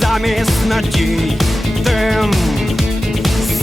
Замість надій тим,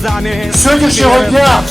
замість сьогоднішнього дня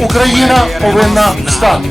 Україна повинна встати.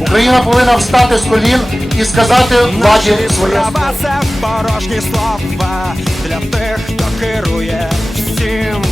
Україна повинна встати з колін і сказати владі своє це порожні слова для тих, хто керує всім.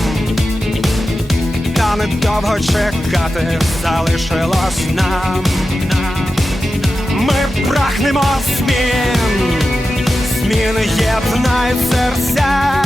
Та недовго чекати залишилось нам. Ми прагнемо змін, зміни єднають серця.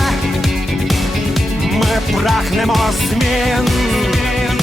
Ми прагнемо змін,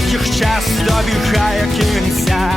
їх час добігає кінця.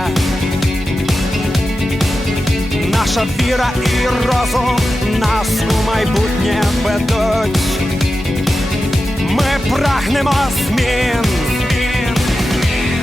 Наша віра і розум нас у майбутнє ведуть. Ми прагнемо змін,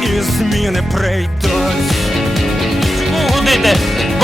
і зміни прийдуть. Гудити.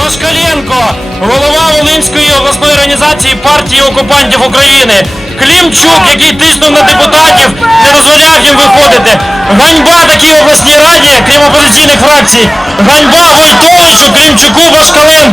Москаленко, голова Волинської обласної організації партії окупантів України. Клімчук, який тиснув на депутатів, не дозволяв їм виходити. Ганьба такій обласній раді, крім опозиційних фракцій. Ганьба Войтовичу, Клімчуку,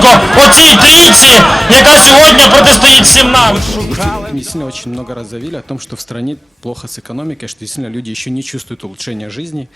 Москаленко. Оцій трійці, яка сьогодні протистоїть всім нам. Шукали Действительно, очень много раз заявили о том, что в стране плохо с экономикой, что действительно люди еще не чувствуют улучшения жизни,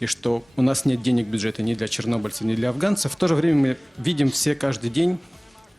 и что у нас нет денег в бюджете ни для чернобыльцев, ни для афганцев. В то же время мы видим все каждый день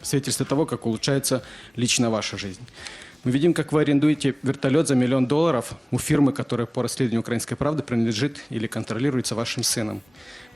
свидетельство того, как улучшается лично ваша жизнь. Мы видим, как вы арендуете вертолет за миллион долларов у фирмы, которая по расследованию «Украинской правды» принадлежит или контролируется вашим сыном.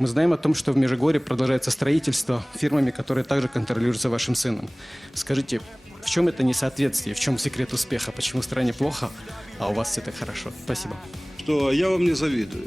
Мы знаем о том, что в Межигорье продолжается строительство фирмами, которые также контролируются вашим сыном. Скажите, в чем это несоответствие, в чем секрет успеха, почему в стране плохо, а у вас все так хорошо? Спасибо. что я вам не завидую.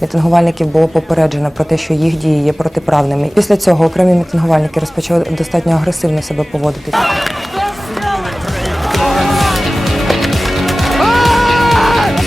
Мітингувальників було попереджено про те, що їх дії є протиправними. Після цього окремі мітингувальники розпочали достатньо агресивно себе поводити.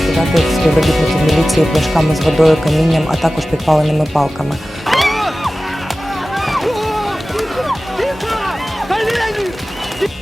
Кидати співробітників міліції пляшками з водою, камінням, а також підпаленими палками.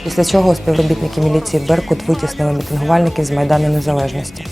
Після чого співробітники міліції Беркут витіснили мітингувальників з Майдану Незалежності.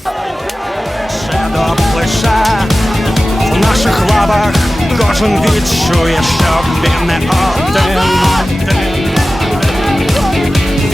ще до в наших лавах кожен відчує, що він не один.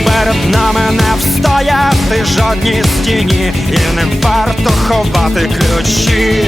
Перед нами не встояти жодній стіні, і не варто ховати ключі.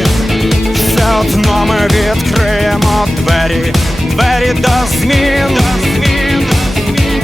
Все одно ми відкриємо двері, двері до змін.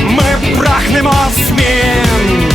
Ми прагнемо змін,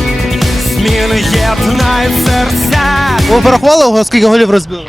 зміни єднають серця. Ви порахували, скільки голів розбили?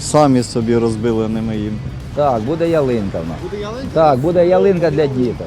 Самі собі розбили, не ми їм. Так, буде ялинка в нас. Буде ялинка? Так, буде ялинка для діток.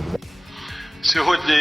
Сьогодні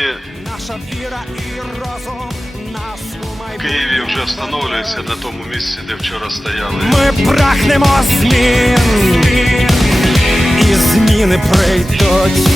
Наша віра і розум нас у в. Києві вже встановлюється на тому місці, де вчора стояли. Ми прагнемо змін, і зміни прийдуть.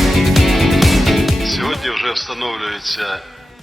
Сьогодні вже встановлюється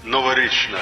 новорічна.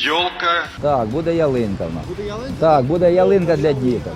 Йолка Так, буде ялинка в нас. Буде ялинка? Так, буде ялинка для діток.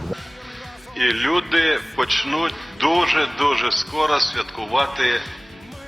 і люди почнуть дуже-дуже скоро святкувати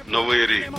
Новий рік.